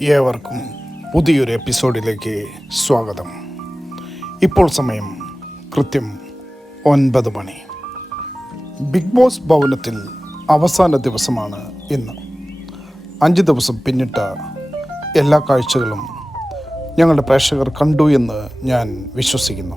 ഏവർക്കും പുതിയൊരു എപ്പിസോഡിലേക്ക് സ്വാഗതം. ഇപ്പോൾ സമയം കൃത്യം ഒൻപത് മണി. ബിഗ് ബോസ് ഭവനത്തിൽ അവസാന ദിവസമാണ് ഇന്ന്. അഞ്ച് ദിവസം പിന്നിട്ട എല്ലാ കാഴ്ചകളും ഞങ്ങളുടെ പ്രേക്ഷകർ കണ്ടു എന്ന് ഞാൻ വിശ്വസിക്കുന്നു.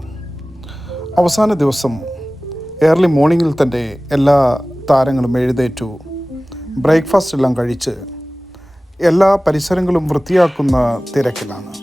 അവസാന ദിവസം ഏർലി മോർണിംഗിൽ തന്നെ എല്ലാ താരങ്ങളും എഴുന്നേറ്റു. ബ്രേക്ക്ഫാസ്റ്റ് എല്ലാം കഴിച്ച് എല്ലാ പരിസരങ്ങളും വൃത്തിയാക്കുന്ന തിരക്കിലാണ്.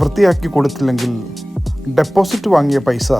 വൃത്തിയാക്കി കൊടുത്തില്ലെങ്കിൽ ഡെപ്പോസിറ്റ് വാങ്ങിയ പൈസ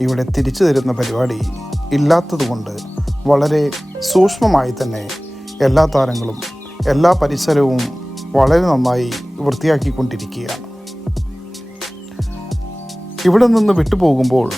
ഇവിടെ തിരിച്ചു തരുന്ന പരിപാടി ഇല്ലാത്തതുകൊണ്ട് വളരെ സൂക്ഷ്മമായി തന്നെ എല്ലാ താരങ്ങളും എല്ലാ പരിസരവും വളരെ നന്നായി വൃത്തിയാക്കിക്കൊണ്ടിരിക്കുകയാണ്. ഇവിടെ നിന്ന് വിട്ടുപോകുമ്പോൾ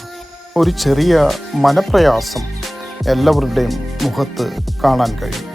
ഒരു ചെറിയ മനപ്രയാസം എല്ലാവരുടെയും മുഖത്ത് കാണാൻ കഴിയും.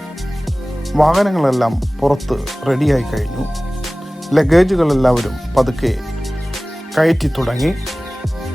വാഹനങ്ങളെല്ലാം പുറത്ത് റെഡിയായി കഴിഞ്ഞു. ലഗേജുകളെല്ലാവരും പതുക്കെ കയറ്റി തുടങ്ങി.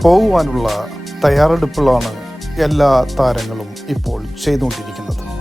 പോകുവാനുള്ള തയ്യാറെടുപ്പുകളാണ് എല്ലാ താരങ്ങളും ഇപ്പോൾ ചെയ്തുകൊണ്ടിരിക്കുന്നത്.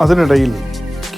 അതിനിടയിൽ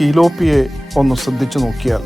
കീലോപ്പിയെ ഒന്ന് ശ്രദ്ധിച്ചു നോക്കിയാൽ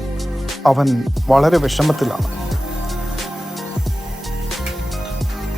അവൻ വളരെ വിഷമത്തിലാണ്.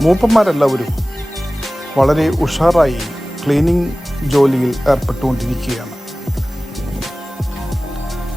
മൂപ്പന്മാരെല്ലാവരും വളരെ ഉഷാറായി ക്ലീനിങ് ജോലിയിൽ ഏർപ്പെട്ടുകൊണ്ടിരിക്കുകയാണ്.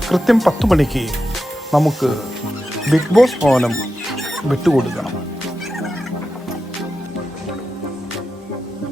കൃത്യം പത്ത് മണിക്ക് നമുക്ക് ബിഗ് ബോസ് ഭവനം വിട്ടുകൊടുക്കണം.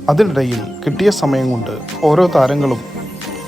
അതിനിടയിൽ കിട്ടിയ സമയം കൊണ്ട് ഓരോ താരങ്ങളും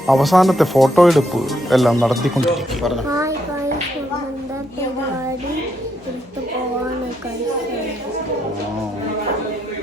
അവസാനത്തെ ഫോട്ടോ എടുപ്പ് എല്ലാം നടത്തിക്കൊണ്ടിരിക്കും.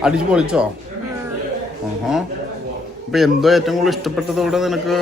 അടിച്ചു ഹായ് അപ്പൊ എന്തോ ഏറ്റവും കൂടുതൽ ഇഷ്ടപ്പെട്ടത് ഇവിടെ നിനക്ക്?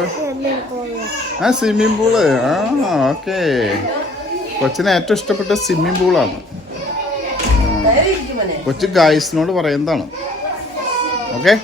ആ സ്വിമ്മിംഗ് പൂൾ ആ ഓക്കെ കൊച്ചിന് ഏറ്റവും ഇഷ്ടപ്പെട്ട സ്വിമ്മിംഗ് പൂളാണ് കൊച്ചു ഗായ്സിനോട് പറയുന്നതാണ്. ഓക്കെ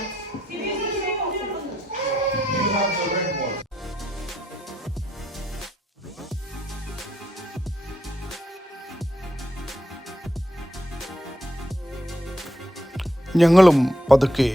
ഞങ്ങളും പതുക്കെ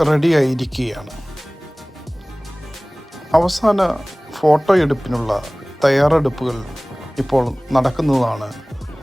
റെഡിയായിരിക്കുകയാണ്. അവസാന ഫോട്ടോ എടുപ്പിനുള്ള തയ്യാറെടുപ്പുകൾ ഇപ്പോൾ നടക്കുന്നതാണ്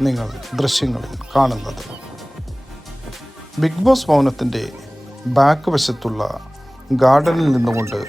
നിങ്ങൾ ദൃശ്യങ്ങളിൽ കാണുന്നത്. ബിഗ് ബോസ് ഭവനത്തിന്റെ ബാക്ക് വശത്തുള്ള ഗാർഡനിൽ നിന്നുകൊണ്ട്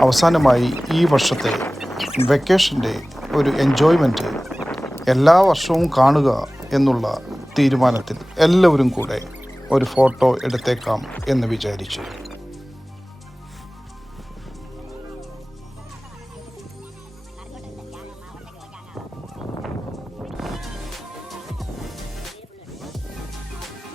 അവസാനമായി ഈ വർഷത്തെ വെക്കേഷന്റെ ഒരു എൻജോയ്മെന്റ് എല്ലാ വർഷവും കാണുക എന്നുള്ള തീരുമാനത്തിൽ എല്ലാവരും കൂടെ ഒരു ഫോട്ടോ എടുത്തേക്കാം എന്ന് വിചാരിച്ചു.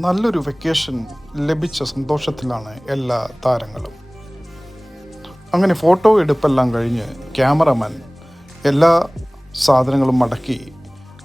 നല്ലൊരു വെക്കേഷൻ ലഭിച്ച സന്തോഷത്തിലാണ് എല്ലാ താരങ്ങളും. അങ്ങനെ ഫോട്ടോ എടുപ്പെല്ലാം കഴിഞ്ഞ് ക്യാമറമാൻ എല്ലാ സാധനങ്ങളും മടക്കി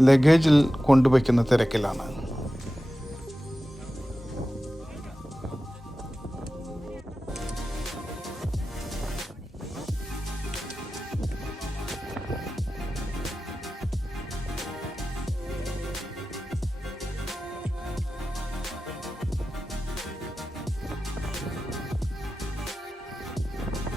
ലഗേജിൽ കൊണ്ടുവയ്ക്കുന്ന തിരക്കിലാണ്.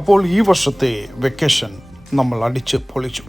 അപ്പോൾ ഈ വർഷത്തെ വെക്കേഷൻ നമ്മൾ അടിച്ച് പൊളിച്ചു.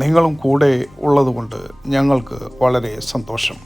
നിങ്ങളും കൂടെ ഉള്ളതുകൊണ്ട് ഞങ്ങൾക്ക് വളരെ സന്തോഷം.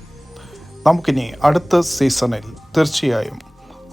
നമുക്കിനി അടുത്ത സീസണിൽ തീർച്ചയായും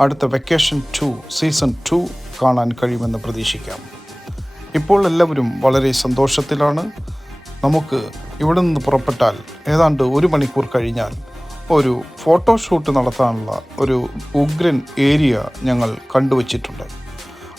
അടുത്ത വെക്കേഷൻ ടു സീസൺ ടു കാണാൻ കഴിയുമെന്ന് പ്രതീക്ഷിക്കാം. ഇപ്പോൾ എല്ലാവരും വളരെ സന്തോഷത്തിലാണ്. നമുക്ക് ഇവിടെ നിന്ന് പുറപ്പെട്ടാൽ ഏതാണ്ട് ഒരു മണിക്കൂർ കഴിഞ്ഞാൽ ഒരു ഫോട്ടോഷൂട്ട് നടത്താനുള്ള ഒരു ഉഗ്രൻ ഏരിയ ഞങ്ങൾ കണ്ടുവച്ചിട്ടുണ്ട്.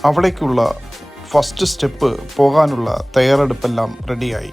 അവിടേക്കുള്ള ഫസ്റ്റ് സ്റ്റെപ്പ് പോകാനുള്ള തയ്യാറെടുപ്പെല്ലാം റെഡിയായി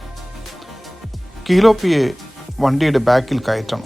കീലോപ്പിയെ വണ്ടിയുടെ ബാക്കിൽ കയറ്റണം.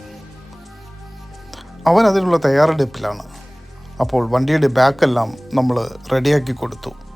അവൻ അതിനുള്ള തയ്യാറെടുപ്പിലാണ്. അപ്പോൾ വണ്ടിയുടെ ബാക്കെല്ലാം നമ്മൾ റെഡിയാക്കി കൊടുത്തു.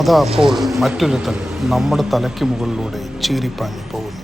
അതാ അപ്പോൾ മറ്റൊരുത്തൻ നമ്മുടെ തലയ്ക്ക് മുകളിലൂടെ ചീറിപ്പാഞ്ഞു പോകുന്നു.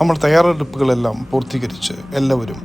നമ്മൾ തയ്യാറെടുപ്പുകളെല്ലാം പൂർത്തീകരിച്ച് എല്ലാവരും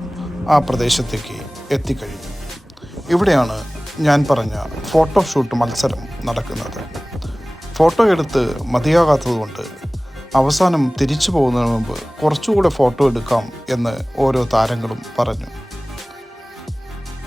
ആ പ്രദേശത്തേക്ക് എത്തിക്കഴിഞ്ഞു. ഇവിടെയാണ് ഞാൻ പറഞ്ഞ ഫോട്ടോഷൂട്ട് മത്സരം നടക്കുന്നത്. ഫോട്ടോ എടുത്ത് മതിയാകാത്തതുകൊണ്ട് അവസാനം തിരിച്ചു പോകുന്നതിന് മുമ്പ് കുറച്ചുകൂടെ ഫോട്ടോ എടുക്കാം എന്ന് ഓരോ താരങ്ങളും പറഞ്ഞു.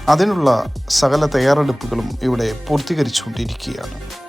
അതിനുള്ള സകല തയ്യാറെടുപ്പുകളും ഇവിടെ പൂർത്തീകരിച്ചുകൊണ്ടിരിക്കുകയാണ്.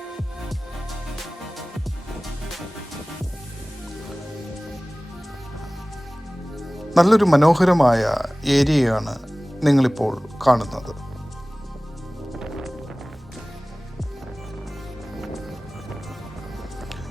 നല്ലൊരു മനോഹരമായ ഏരിയയാണ് നിങ്ങളിപ്പോൾ കാണുന്നത്.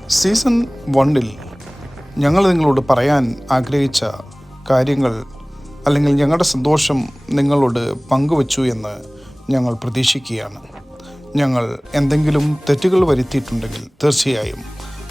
സീസൺ വണ്ണിൽ ഞങ്ങൾ നിങ്ങളോട് പറയാൻ ആഗ്രഹിച്ച കാര്യങ്ങൾ അല്ലെങ്കിൽ ഞങ്ങളുടെ സന്തോഷം നിങ്ങളോട് പങ്കുവച്ചു എന്ന് ഞങ്ങൾ പ്രതീക്ഷിക്കുകയാണ്. ഞങ്ങൾ എന്തെങ്കിലും തെറ്റുകൾ വരുത്തിയിട്ടുണ്ടെങ്കിൽ തീർച്ചയായും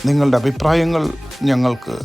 നിങ്ങളുടെ അഭിപ്രായങ്ങൾ ഞങ്ങൾക്ക്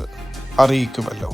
അറിയിക്കുമല്ലോ.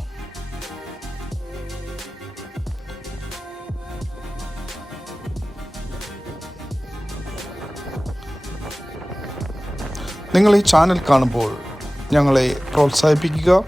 നിങ്ങൾ ഈ ചാനൽ കാണുമ്പോൾ ഞങ്ങളെ പ്രോത്സാഹിപ്പിക്കുക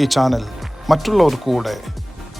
ഈ ചാനൽ മറ്റുള്ളവർക്ക് കൂടെ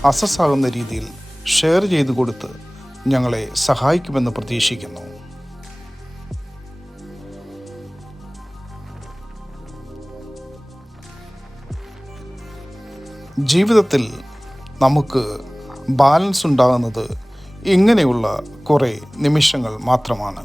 അസസ്സാകുന്ന രീതിയിൽ ഷെയർ ചെയ്തു കൊടുത്ത് ഞങ്ങളെ സഹായിക്കുമെന്ന് പ്രതീക്ഷിക്കുന്നു. ജീവിതത്തിൽ നമുക്ക് ബാലൻസ് ഉണ്ടാകുന്നത് ഇങ്ങനെയുള്ള കുറേ നിമിഷങ്ങൾ മാത്രമാണ്.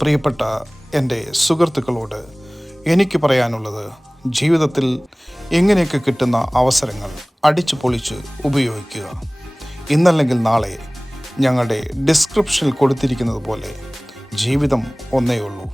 പ്രിയപ്പെട്ട എന്റെ സുഹൃത്തുക്കളോട് എനിക്ക് പറയാനുള്ളത് ജീവിതത്തിൽ എങ്ങനെയൊക്കെ കിട്ടുന്ന അവസരങ്ങൾ അടിച്ചു പൊളിച്ച് ഉപയോഗിക്കുക. ഇന്നല്ലെങ്കിൽ നാളെ ഞങ്ങളുടെ ഡിസ്ക്രിപ്ഷനിൽ കൊടുത്തിരിക്കുന്നത് പോലെ ജീവിതം ഒന്നേ ഉള്ളൂ.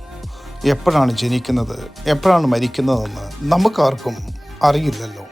എപ്പോഴാണ് ജനിക്കുന്നത് എപ്പോഴാണ് മരിക്കുന്നതെന്ന് നമുക്കാർക്കും അറിയില്ലല്ലോ.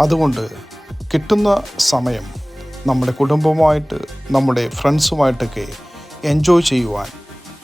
അതുകൊണ്ട് കിട്ടുന്ന സമയം നമ്മുടെ കുടുംബവുമായിട്ട് നമ്മുടെ ഫ്രണ്ട്സുമായിട്ടൊക്കെ എൻജോയ് ചെയ്യുവാൻ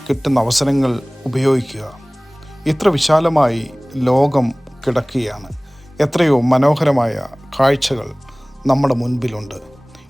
കിട്ടുന്ന അവസരങ്ങൾ ഉപയോഗിക്കുക. ഇത്ര വിശാലമായി ലോകം കിടക്കുകയാണ്. എത്രയോ മനോഹരമായ കാഴ്ചകൾ നമ്മുടെ മുൻപിലുണ്ട്.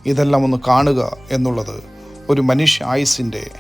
ഇതെല്ലാം ഒന്ന് കാണുക എന്നുള്ളത് ഒരു മനുഷ്യ ആയുസിന്റെ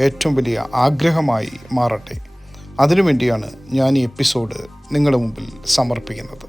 ഏറ്റവും വലിയ ആഗ്രഹമായി മാറട്ടെ. അതിനുവേണ്ടിയാണ് ഞാൻ ഈ എപ്പിസോഡ് നിങ്ങളുടെ മുമ്പിൽ സമർപ്പിക്കുന്നത്.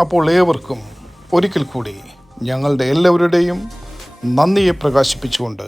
അപ്പോൾ ഏവർക്കും ഒരിക്കൽ കൂടി ഞങ്ങളുടെ എല്ലാവരുടെയും നന്ദിയെ പ്രകാശിപ്പിച്ചുകൊണ്ട്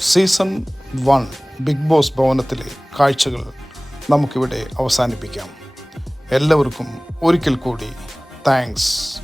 സീസൺ വൺ ബിഗ് ബോസ് ഭവനത്തിലെ കാഴ്ചകൾ നമുക്കിവിടെ അവസാനിപ്പിക്കാം. എല്ലാവർക്കും ഒരിക്കൽ കൂടി താങ്ക്സ്.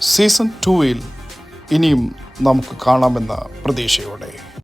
സീസൺ ടൂവിൽ ഇനിയും നമുക്ക് കാണാമെന്ന പ്രതീക്ഷയോടെ.